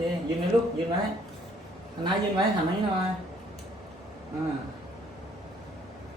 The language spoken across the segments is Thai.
เคยืนไหมลูกยืนไว้คณะยืนไว้หันมาให้หน่อยอ่า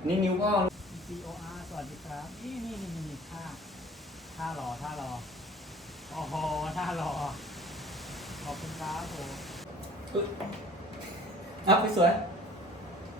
นี่นิ้วก็ C O R สวัสดีครับ นี่นี่นี่นี่ท่าท่ารอท่ารอโอ้โหท่ารอขอบคุณครับผมอึ๊บอัพไปสวย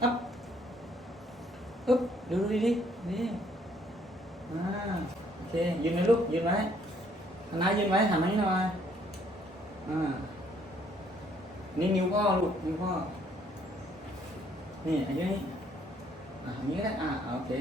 อัพอึ๊บดูดูดินี่อ่าโอเคยืนไหมลูกยืนไว้คณะยืนไว้หันมาให้หน่อยอ่า นี่นิ้วก็ลูกนิ้วก็นี่อันนี้อะอันนี้ก็ได้อ่าโอเค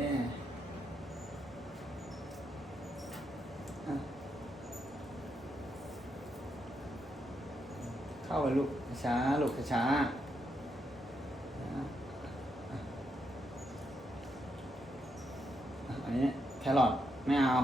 เข้าไปลูกช้าลูกช้าอันนี้แครอทไม่เอา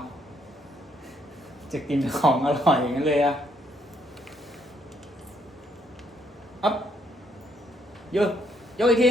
จะกินของอร่อยอย่างนั้นเลยอะอัพโยกโยกอีกที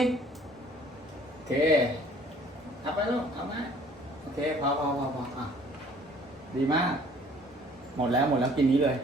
โอเคเอาไปลูกเอามาโอเคพอพอพอพออะดีมาก หมดแล้วหมดแล้วกินนี้เลย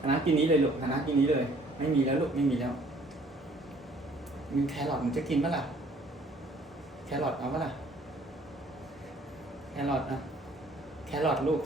คณะกินนี้เลยลูกคณะกินนี้เลย ไม่มีแล้วลูกไม่มีแล้วมีแครอทมันจะกินปะล่ะแครอทเอาปะล่ะแครอทอะแครอทลูก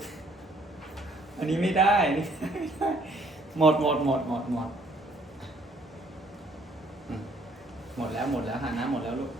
อันนี้ไม่ได้อันนี้ไม่ได้ หมดหมดหมดหมดหมดอืม หมดแล้วหมดแล้วหาน้ำหมดแล้วลูก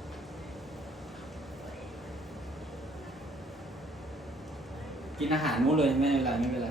กินอาหารนู้นเลยไม่เป็นไรไม่เป็นไร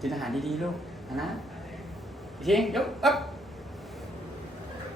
กินอาหารดีๆลูกนะนะอีกทียกอัพ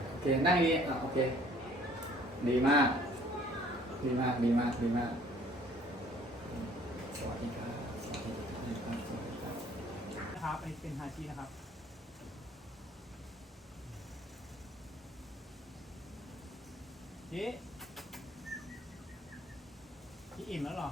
โอเคนั่งดีอะโอเค ดีมาก ดีมากดีมากดีมากสวัสดีครับสวัสดีครับสวัสดีครับนะครับอันนี้เป็นฮาชินะครับ เจ๊พี่อิ่มแล้วหรอ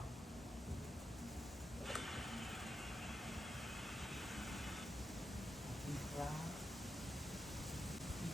ขอบคุณครับ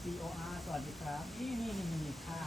C O R สวัสดีครับ นี่นี่นี่นี่ท่า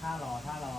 ท่ารอท่ารอ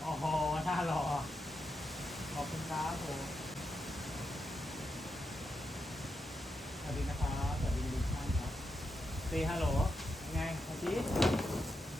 โอ้โหท่ารอ ขอบคุณครับผมสวัสดีนะครับ สวัสดีทุกท่านครับเซฮัลโหล ไงอา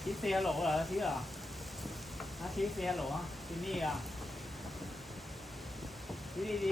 ทิเซฮัลโหลเหรอทิเหรออาทิเซฮัลโหลจินนี่อะดีดีดี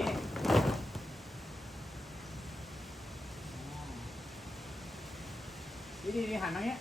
ดีดีหันมาเนี้ย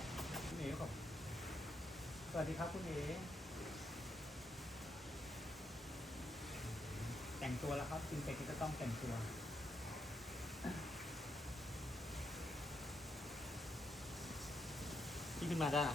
คุณเอ๋ก่อนสวัสดีครับคุณเอ๋แต่งตัวแล้วครับกินเป็ดก็ต้องแต่งตัวพี่ขึ้นมาได้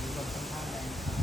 มีลมค่อนข้างแรงนะครับ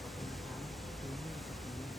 ขอบคุณครับคือนี่ขอบคุณนี่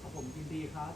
ครับผม ยินดีครับ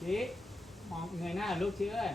ชี้มองเงยหน้าลูกชื่อเอย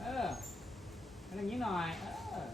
เอออะไรอย่างนี้หน่อยเออ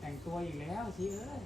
แต่งตัวอีกแล้วชี้เอ้ย